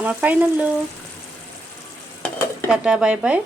আমার final look tata bye bye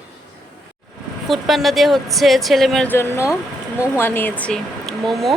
Foodpanda দিয়ে হচ্ছে ছেলে মেয়ের জন্য মোমো আনিয়েছি মোমো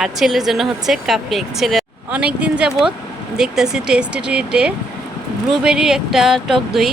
আর ছেলের জন্য হচ্ছে কাপকেক ছেলে অনেক দিন যাবৎ দেখতেছি টেস্টি ট্রিটে ব্লুবেরির একটা টক দই।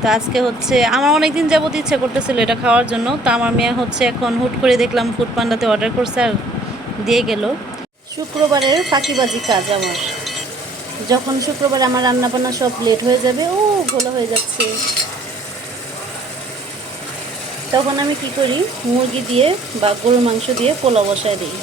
তো আজকে হচ্ছে আমার অনেক দিন যাবত ইচ্ছে করতেছিল এটা খাওয়ার জন্য তো আমার মেয়ে হচ্ছে এখন হুট করে দেখলাম ফুড পান্ডাতে অর্ডার করছে আর দিয়ে গেল। শুক্রবারের ফাঁকিবাজি কাজ আমার। যখন শুক্রবার আমার রান্না বান্না সব লেট হয়ে যাবে, ও গোলা হয়ে যাচ্ছে। তখন আমি কি করি, মুরগি দিয়ে বা গরুর মাংস দিয়ে পোলাও বসায় দিই।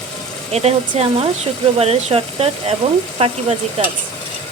এটা হচ্ছে আমার শুক্রবারের শর্টকাট এবং ফাঁকিবাজি কাজ।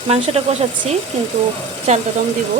মাংসটা কষাচ্ছি, কিন্তু চালটা দম দিব।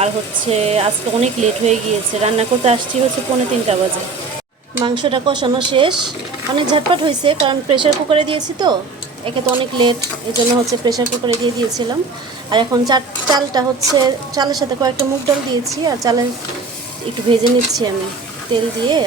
আর হচ্ছে, আজকে অনেক লেট হয়ে গিয়েছে। রান্না করতে আসছি হচ্ছে পৌনে তিনটা বাজে। মাংসটা কষানো শেষ। অনেক ঝটপট হয়েছে, কারণ প্রেশার কুকারে দিয়েছি তো। একে তো অনেক লেট এই জন্য হচ্ছে প্রেশার কুকারে দিয়ে দিয়েছিলাম। আর এখন চাল চালটা হচ্ছে, চালের সাথে কয়েকটা মুগ ডাল দিয়েছি, আর চালের একটু ভেজে নিচ্ছি আমি। তেল দিয়ে,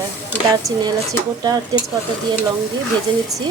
দারচিনি, এলাচি গোটা তেজপাতা দিয়ে, লং দিয়ে ভেজে নিচ্ছি।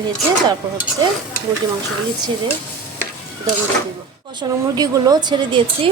ভেজে তারপর হচ্ছে মুরগি মাংসগুলি ছেড়ে দম দিয়ে দেবো। কষানো মুরগিগুলো ছেড়ে দিয়েছি।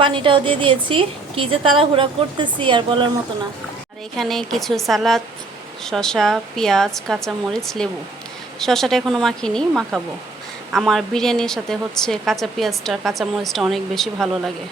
পানিটাও দিয়ে দিয়েছি। কি যে তাড়াহুড়া করতেছি আর বলার মতো না। আর এখানে কিছু সালাদ, শসা, পেঁয়াজ, কাঁচামরিচ, লেবু। শশাটা এখনও মাখিনি, মাখাবো। আমার বিরিয়ানির সাথে হচ্ছে কাঁচা পেঁয়াজটা, কাঁচামরিচটা অনেক বেশি ভালো লাগে।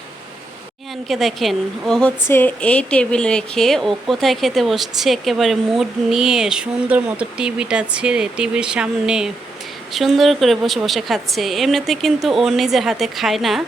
ইহানকে দেখেন, ও হচ্ছে এই টেবিল রেখে ও কোথায় খেতে বসছে, একেবারে মুড নিয়ে সুন্দর মতো টিভিটা ছেড়ে টিভির সামনে সুন্দর করে বসে বসে খাচ্ছে। এমনিতে কিন্তু ও নিজের হাতে খায় না,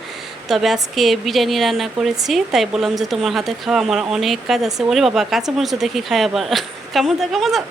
তবে আজকে বিরিয়ানি রান্না করেছি, তাই বললাম যে তোমার হাতে খাওয়া আমার অনেক কাজ আছে। ওরে বাবা, কাঁচামরিচ দেখি খায় আবার। কেমন দা কেমন দাও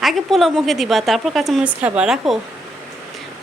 আগে পোলাও মুখে দিবা, তারপর কাঁচামরিচ খাবা, রাখো।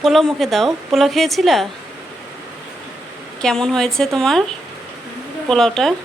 পোলাও মুখে দাও। পোলাও খেয়েছিলা? কেমন হয়েছে তোমার পোলাওটা?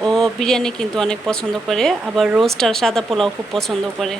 ও বিরিয়ানি কিন্তু অনেক পছন্দ করে, আবার রোস্ট আর সাদা পোলাও খুব পছন্দ করে।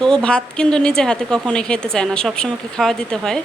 তো ও ভাত কিন্তু নিজে হাতে কখনোই খেতে চায় না, সবসময় ওকে খাওয়া দিতে হয়।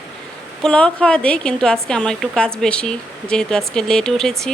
পোলাও খাওয়া দেয় কিন্তু আজকে আমার একটু কাজ বেশি, যেহেতু আজকে লেটে উঠেছি।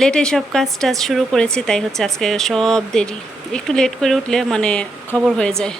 লেটে সব কাজ টাজ শুরু করেছি, তাই হচ্ছে আজকে সব দেরি। একটু লেট করে উঠলে মানে খবর হয়ে যায়।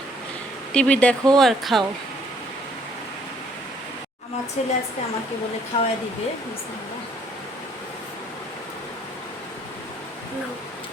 টিভি দেখো আর খাও। আমার ছেলে আজকে আমাকে বলে খাওয়াই দিবে।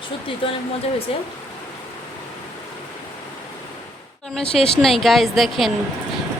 সত্যি তো অনেক মজা হয়েছে। আমার শেষ নাই গাইজ দেখেন।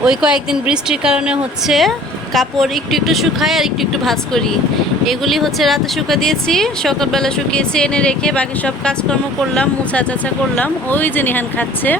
ওই কয়েকদিন বৃষ্টির কারণে হচ্ছে কাপড় একটু একটু শুকায় আর একটু একটু ভাঁজ করি। এগুলি হচ্ছে রাতে শুকা দিয়েছি, সকালবেলা শুকিয়েছি, এনে রেখে বাকি সব কাজকর্ম করলাম, মুছা চাচা করলাম, ওই যে নিহান খাচ্ছে।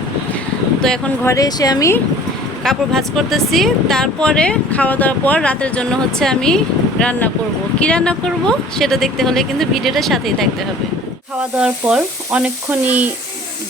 তো এখন ঘরে এসে আমি কাপড় ভাজ করতেছি, তারপরে খাওয়া দাওয়ার পর রাতের জন্য হচ্ছে আমি রান্না করব। কি রান্না করব সেটা দেখতে হলে কিন্তু ভিডিওটার সাথেই থাকতে হবে। খাওয়া দাওয়ার পর অনেকক্ষণই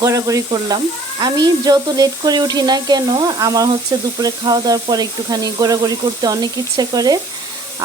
গড়াগড়ি করলাম। আমি যত লেট করে উঠি না কেন, আমার হচ্ছে দুপুরে খাওয়া দাওয়ার পরে একটুখানি গোড়াগড়ি করতে অনেক ইচ্ছে করে,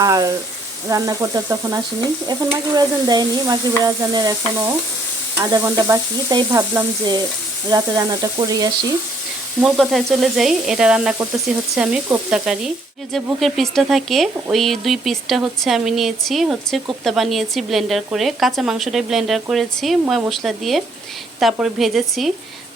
আর রান্না করতে তখন আসেনি। এখন মাকির আজান দেয়নি মাকির আজানের এখনও আধা ঘণ্টা বাকি, তাই ভাবলাম যে রাতে রান্নাটা করেই আসি। মূল কথায় চলে যাই, এটা রান্না করতেছি হচ্ছে আমি কোপ্তা কারি। যে বুকের পিসটা থাকে, ওই দুই পিসটা হচ্ছে আমি নিয়েছি, হচ্ছে কোপ্তা বানিয়েছি ব্লেন্ডার করে, কাঁচা মাংসটাই ব্লেন্ডার করেছি, ময় মশলা দিয়ে, তারপরে ভেজেছি।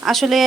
আসলে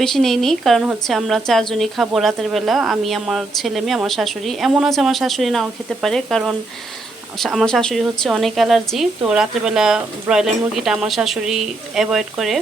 বেশি নেইনি। কারণ হচ্ছে আমরা চারজনই খাব রাতের বেলা। আমি, আমার ছেলে মেয়ে, আমার শাশুড়ি। এমন আছে আমার শাশুড়ি নাও খেতে পারে। কারণ আমার শাশুড়ি হচ্ছে অনেক অ্যালার্জি। তো রাতেরবেলা ব্রয়লার মুরগিটা আমার শাশুড়ি অ্যাভয়েড করে।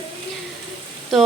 তো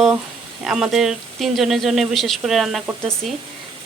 আমাদের তিনজনের জন্য বিশেষ করে রান্না করতেছি।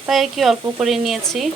তাই আর কি অল্প করে নিয়েছি।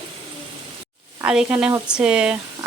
আর এখানে হচ্ছে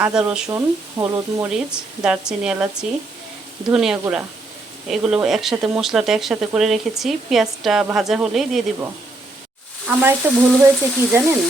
আদা রসুন, হলুদ মরিচ, দারচিনি, এলাচি, ধনিয়া গুঁড়া। এগুলো একসাথে মশলাটা একসাথে করে রেখেছি। পেঁয়াজটা ভাজা হলেই দিয়ে দিব। আমার একটা ভুল হয়েছে কি জানেন?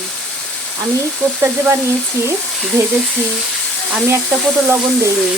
আমি কোপ্তা যে বানিয়েছি, ভেজেছি, আমি একটা ফটো লবণ দিইনি।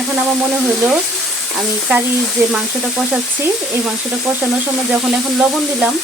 এখন আমার মনে হলো আমি কারি যে মাংসটা কষাচ্ছি, এই মাংসটা কষানোর সময় যখন এখন লবণ দিলাম,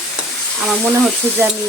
আমার মনে হচ্ছে যে আমি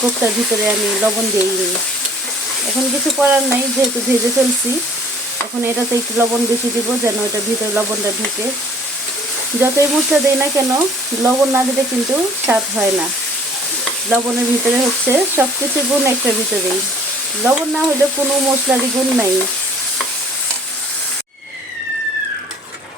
কোপ্তার ভিতরে আমি লবণ দিইনি। এখন কিছু করার নাই, যেহেতু ভেজে ফেলছি। এখন এটাতে একটু লবণ বেশি দিব যেন ওটার ভিতরে লবণটা ঢুকে। যতই মশলা দেই না কেন, লবণ না দিলে কিন্তু স্বাদ হয় না। লবণের ভিতরে হচ্ছে সব কিছু গুণ একটা ভিতরেই। লবণ না হলে কোনো মশলারই গুণ নাই।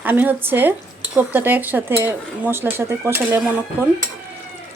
আমি হচ্ছে কোপ্তাটা একসাথে মশলার সাথে কষালে অনেকক্ষণ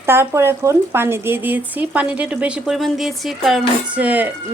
তারপর এখন পানি দিয়ে দিয়েছি। পানিটা একটু বেশি পরিমাণ দিয়েছি, কারণ হচ্ছে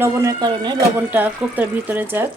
লবণের কারণে লবণটা কোপ্তার ভিতরে যাক।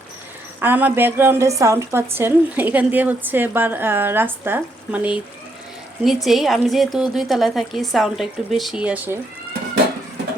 আর আমার ব্যাকগ্রাউন্ডে সাউন্ড পাচ্ছেন। এখান দিয়ে হচ্ছে বার রাস্তা মানে নিচেই। আমি যেহেতু দুই তলায় থাকি সাউন্ডটা একটু বেশি আসে।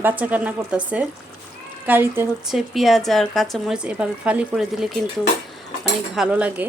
বাচ্চা কান্না করতেছে। কারিতে হচ্ছে পেঁয়াজ আর কাঁচামরিচ এভাবে ফালি করে দিলে কিন্তু অনেক ভালো লাগে।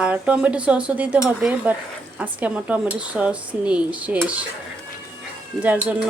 আর টমেটো সসও দিতে হবে বাট আজকে আমার টমেটো সস নেই, শেষ। যার জন্য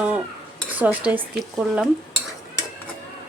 সসটা স্কিপ করলাম।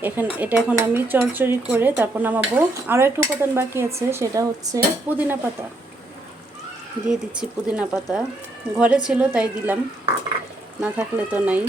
এখানে এটা এখন আমি চড়চড়ি করে তারপর নামাবো। আরও একটু উপাদান বাকি আছে, সেটা হচ্ছে পুদিনা পাতা। দিয়ে দিচ্ছি পুদিনা পাতা। ঘরে ছিল তাই দিলাম, না থাকলে তো নাই।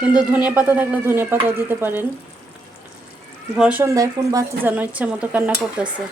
কিন্তু ধনিয়া পাতা থাকলে ধনিয়া পাতাও দিতে পারেন। ভর সন্ধ্যায় কোন বাচ্চা যেন ইচ্ছা মতো কান্না করতেছে।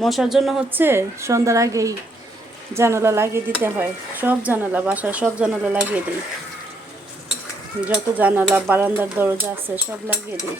মশার জন্য হচ্ছে সন্ধ্যার আগেই জানালা লাগিয়ে দিতে হয়। সব জানালা, বাসার সব জানালা লাগিয়ে দিই। যত জানালা, বারান্দার দরজা আছে, সব লাগিয়ে দিই।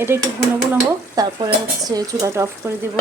এটা একটু ঘন ঘন হোক, তারপরে হচ্ছে চুলাটা অফ করে দিব।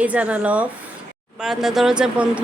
এই জানালা অফ। বারান্দার দরজা বন্ধ,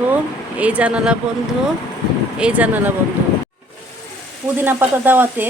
এই জানালা বন্ধ, এই জানালা বন্ধ। পুদিনা পাতা দেওয়াতে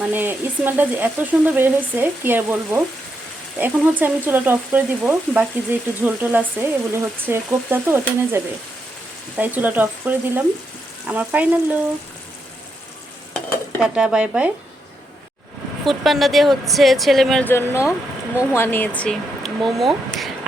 মানে স্মেলটা যে এত সুন্দর বের হয়েছে, কি আর বলব? এখন হচ্ছে আমি চুলাটা অফ করে দিব, বাকি যে একটু ঝোল টোল আছে, এগুলো হচ্ছে কোপ্তা তো টেনে যাবে। তাই চুলাটা অফ করে দিলাম। আমার final look tata, bye bye. Foodpanda দিয়ে হচ্ছে ছেলেমেয়ের জন্য মোমো আনিয়েছি মোমো।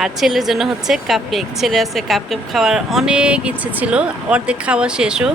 আর ছেলের জন্য হচ্ছে কাপ কেক ছেলে আছে কাপ কেক খাওয়ার অনেক ইচ্ছে ছিল, অর্ধেক খাওয়া শেষও।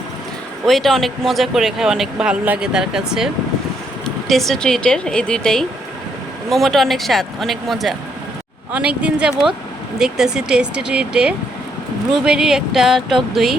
ওইটা অনেক মজা করে খায়, অনেক ভালো লাগে তার কাছে। টেস্টি ট্রিটের এই দুইটাই। মোমোটা অনেক স্বাদ, অনেক মজা। অনেক দিন যাবৎ দেখতেছি টেস্টি ট্রিটে ব্লুবেরি একটা টক দই।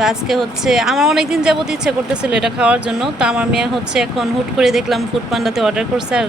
তো আজকে হচ্ছে আমার অনেক দিন যাবত ইচ্ছা করতেছিল এটা খাওয়ার জন্য। তো আমার মেয়ে হচ্ছে এখন হুট করে দেখলাম ফুড পান্ডাতে অর্ডার করছে আর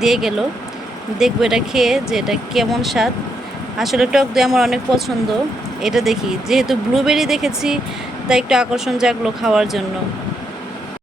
দিয়ে গেল। দেখব এটা খেয়ে যে এটা কেমন স্বাদ। আসলে টক দই আমার অনেক পছন্দ। এটা দেখি, যেহেতু ব্লুবেরি দেখেছি, তাই একটু আকর্ষণ জাগলো খাওয়ার জন্য।